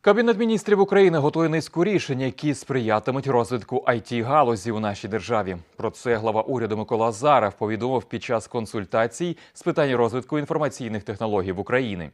Кабінет міністрів України готує низку рішень, які сприятимуть розвитку it галузі у нашій державі. Про це глава уряду Микола Азаров повідомив під час консультацій з питань розвитку інформаційних технологій в Україні.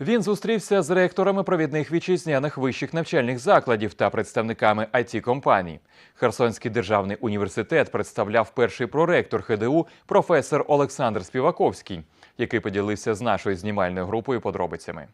Він зустрівся з ректорами провідних вітчизняних вищих навчальних закладів та представниками it компаній Херсонський державний університет представляв перший проректор ХДУ професор Олександр Співаковський, який поділився з нашою знімальною групою подробицями.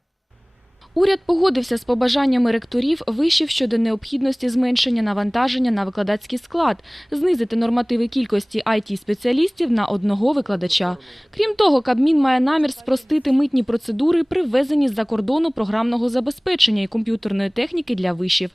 Уряд погодився з побажаннями ректорів вишів щодо необхідності зменшення навантаження на викладацький склад, знизити нормативи кількості IT-спеціалістів на одного викладача. Крім того, Кабмін має намір спростити митні процедури при ввезенні з-за кордону програмного забезпечення і комп'ютерної техніки для вишів.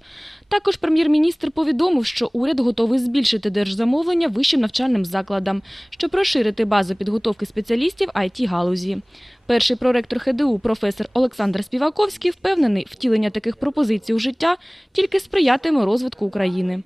Також прем'єр-міністр повідомив, що уряд готовий збільшити держзамовлення вищим навчальним закладам, щоб розширити базу підготовки спеціалістів IT-галузі. Перший проректор ХДУ професор Олександр Співаковський впевнений, втілення таких пропозицій у життя тільки сприятиме розвитку України.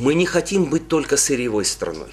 Мы не хотим быть только сырьевой страной.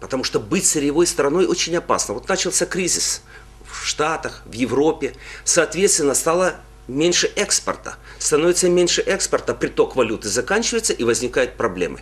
Потому что быть сырьевой страной очень опасно. Вот начался кризис в Штатах, в Европе. Соответственно, стало меньше экспорта. Становится меньше экспорта, приток валюты заканчивается и возникают проблемы.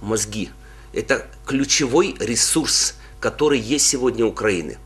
Мозги – это ключевой ресурс, который есть сегодня у Украины.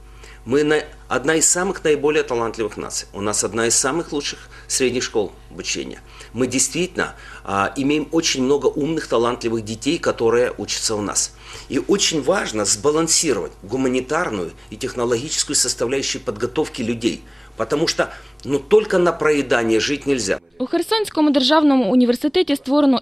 Мы на- одна из самых наиболее талантливых наций. У нас одна из самых лучших средних школ обучения. Мы действительно а, имеем очень много умных, талантливых детей, которые учатся у нас. И очень важно сбалансировать гуманитарную и технологическую составляющую подготовки людей. Потому что ну, только на проедание жить нельзя. У Херсонському державному університеті створено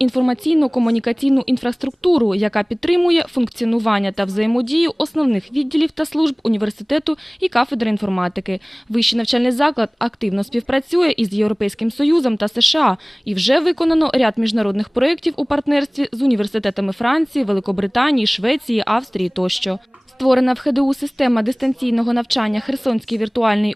інформаційно-комунікаційну інфраструктуру, яка підтримує функціонування та взаємодію основних відділів та служб університету і кафедри інформатики. Вищий навчальний заклад активно співпрацює із Європейським Союзом та США і вже виконано ряд міжнародних проєктів у партнерстві з університетами Франції, Великобританії, Швеції, Австрії тощо. Створена в ХДУ система дистанційного навчання Херсонський віртуальний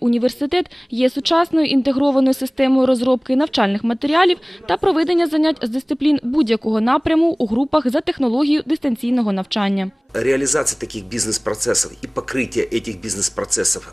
університет є сучасною інтегрованою системою розробки навчальних матеріалів та проведення занять з дисциплін будь-якого напряму у групах за технологією дистанційного навчання. Реалізація таких бізнес-процесів і покриття цих бізнес-процесів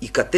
ІКТ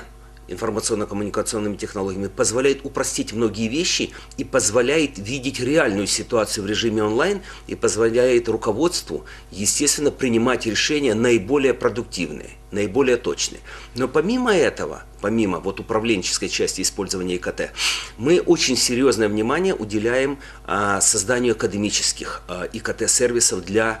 информационно-коммуникационными технологиями, позволяет упростить многие вещи и позволяет видеть реальную ситуацию в режиме онлайн и позволяет руководству, естественно, принимать решения наиболее продуктивные, наиболее точные. Но помимо этого, помимо вот управленческой части использования ИКТ, мы очень серьезное внимание уделяем а, созданию академических а, ИКТ-сервисов для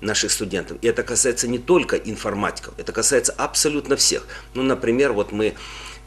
наших студентов. И это касается не только информатиков, это касается абсолютно всех. Ну, например, вот мы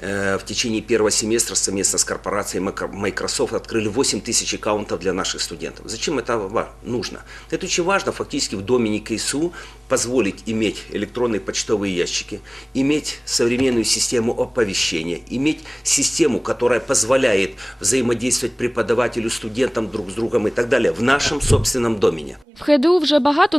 в течение первого семестра совместно с корпорацией Мак- Microsoft открыли 8 тысяч аккаунтов для наших студентов. Зачем это ва- нужно? Это очень важно фактически в домене КСУ позволить иметь электронные почтовые ящики, иметь современную систему оповещения, иметь систему, которая позволяет взаимодействовать преподавателю, студентам друг с другом и так далее в нашем собственном домене. В ХДУ вже багато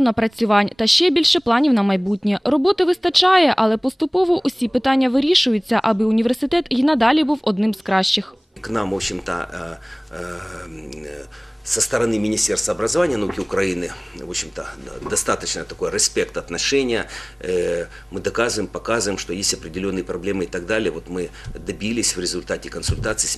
напрацювань та ще більше планів на майбутнє. Роботи вистачає, але поступово усі питання вирішуються, аби університет і надалі був одним з кращих. К нам, в общем-то, э, э, со стороны Министерства образования науки Украины, в общем-то, достаточно такой респект, отношения. Э, Мы доказываем, показываем, что есть определенные проблемы и так далее. Вот мы добились в результате консультаций с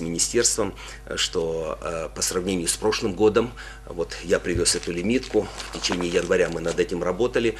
министерством, э, что э, по сравнению с прошлым годом, вот я привез эту лимитку, в течение января мы над этим работали,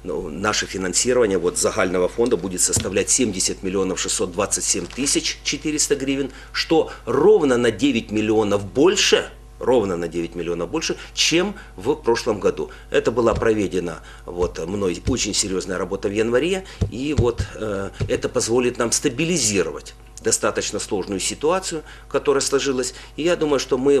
ну, наше финансирование вот загального фонда будет составлять 70 миллионов 627 тысяч 400 гривен, что ровно на 9 миллионов больше, ровно на 9 миллионов больше, чем в прошлом году. Это была проведена вот, мной очень серьезная работа в январе, и вот э, это позволит нам стабилизировать достаточно сложную ситуацию, которая сложилась. И я думаю, что мы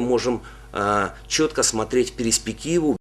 можем э, четко смотреть в перспективу.